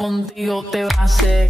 contigo te va a hacer.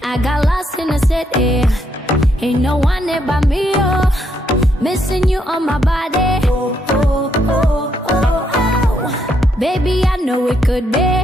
I got lost in the city. Ain't no one there oh. but me, oh. Missing you on my body. Oh, oh, oh, oh, oh. Baby, I know it could be.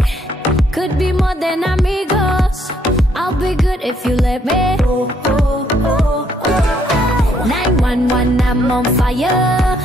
Could be more than amigos. I'll be good if you let me. Oh, oh, oh, oh, oh. 911, I'm on fire.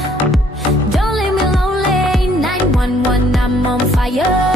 Don't leave me lonely. 911, I'm on fire.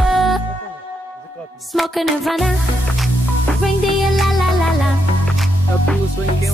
Smoking Nirvana. Ring the la la la la.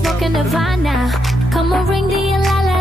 Smoking Nirvana. Come on, ring the la la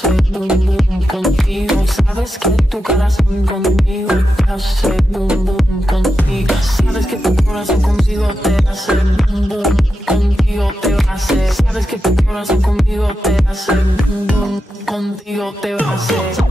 hace boom boom contigo. Sabes que tu corazón conmigo hace boom boom contigo. Sabes que tu corazón conmigo te hace boom boom contigo te hacer. Sabes que tu corazón conmigo te hace boom boom contigo te hacer.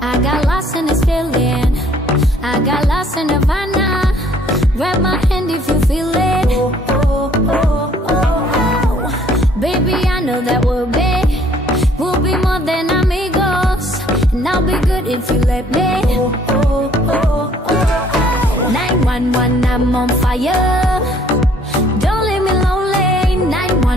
I got lost in this feeling. I got lost in Nirvana. Grab my hand if you feel it. Oh, oh, oh, oh, oh. Baby, I know that we'll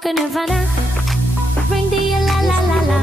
Smoking Nirvana. Ring the la la la la.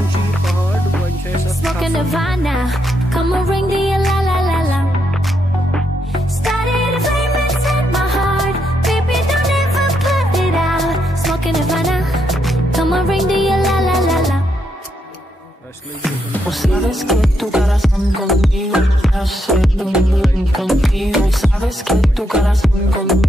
Smoking Nirvana. Come on, ring the la la la. Started a flame inside my heart. Baby, don't ever put it out. Smoking Nirvana. Come on, ring the la la sabes que tu corazón conmigo hace boom. Sabes que tu corazón conmigo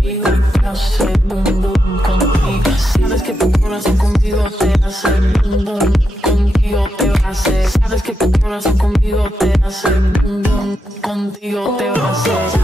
hace boom boom contigo te va a hacer. Sabes que tu corazón conmigo te hace boom boom contigo te va a hacer.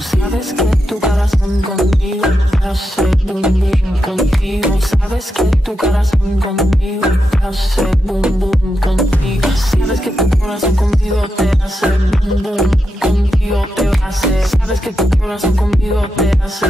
Sabes que tu corazón conmigo hace boom boom contigo. Sabes que tu corazón conmigo hace boom boom contigo. Sabes que tu corazón conmigo te hace boom boom contigo te hacer. Sabes que tu corazón conmigo te hace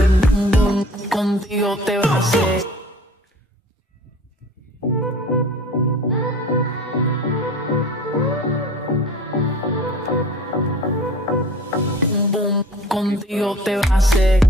contigo te va a hacer.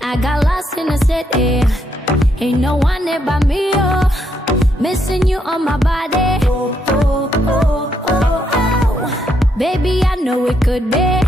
I got lost in the city. Ain't no one there but me, oh. Missing you on my body. Oh, oh, oh, oh, oh. Baby, I know it could be.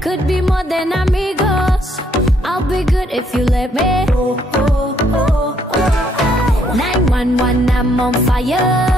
Could be more than amigos. I'll be good if you let me. Oh, oh, oh, oh, oh. 911, I'm on fire.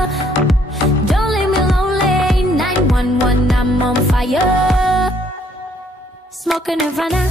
Smoking Nirvana.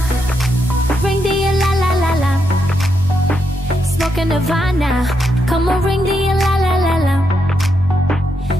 Ring the la la la la. Smoking Nirvana. Come on, ring the la la la la.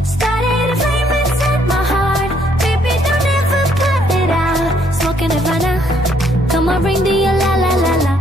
Started a flame inside my heart. Baby, don't ever put it out. Smoking Nirvana. Come on, ring the la la la la.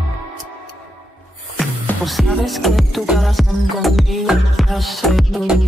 O sabes que tu corazón conmigo boom boom contigo.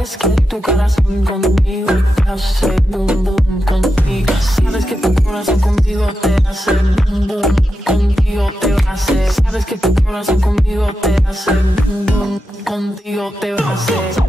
Sabes que tu corazón conmigo hace boom boom contigo. Sabes que tu corazón conmigo te hace boom boom contigo te va a hacer. Sabes que tu corazón conmigo te hace boom boom contigo te va a hacer.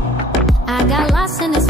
I got lost in this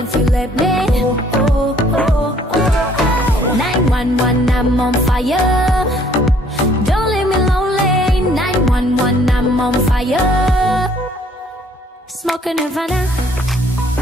if you let me. Oh, oh, oh, oh, oh. 911, I'm on fire. Don't leave me lonely. 911, I'm on fire. Smoking Nirvana.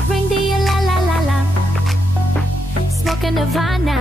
Ring the la la la la. Smoking Nirvana.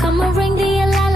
Come on, ring the la la.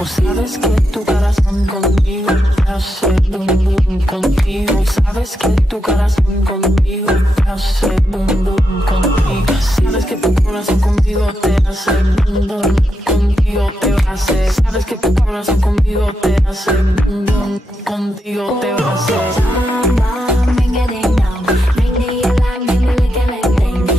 O sabes que tu corazón conmigo hace boom boom contigo. Sabes que tu corazón conmigo hace boom boom contigo. Sabes que tu corazón conmigo te hace boom boom contigo te hace. Sabes que tu corazón conmigo te hace boom boom contigo te hace. Smoking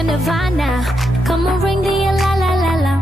Smoking Havana, come on, ring the la la la la.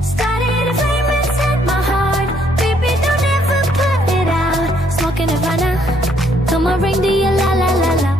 Started a flame inside my heart, baby, don't ever put it out. Smoking Havana, come on, ring the la la la la.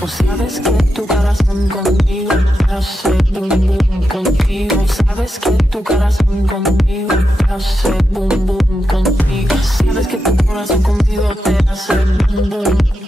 O sabes que tu corazón conmigo hace boom boom contigo. Sabes que tu corazón conmigo hace boom boom contigo. Sabes que tu corazón conmigo te hace boom boom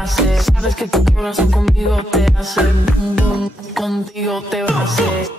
hace. Sabes que tu corazón conmigo te hace boom boom contigo te hace.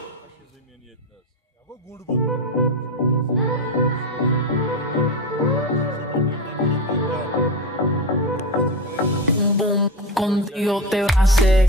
Boom boom contigo te hace.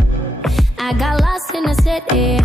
I got lost in the city.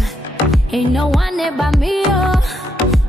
Ain't no one there but me, oh.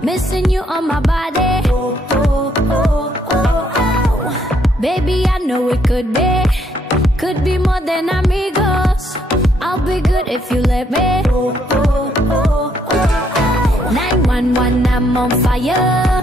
Missing you on my body. Oh, oh, oh, oh, oh. Baby, I know it could be. Could be more than amigos. I'll be good if you let me. Oh, oh, oh, oh, oh. 911, I'm on fire.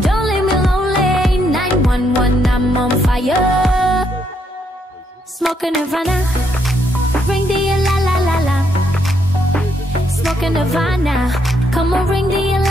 Don't leave me lonely. 911, I'm on fire. Smoking Havana, ring the la la la la. Smoking Havana, come on, ring the la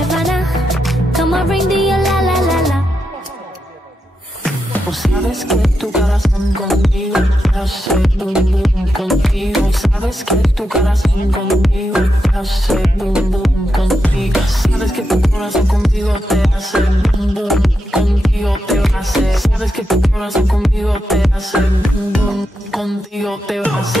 hace boom contigo. Sabes que tu corazón conmigo hace boom boom contigo. Sabes que tu corazón conmigo te hace boom boom contigo te hace. Sabes que tu corazón conmigo te hace boom boom contigo te hace.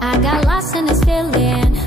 I got lost in this feeling.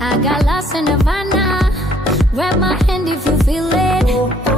I got lost in Havana. Grab my hand if you feel it.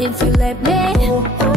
if you let me.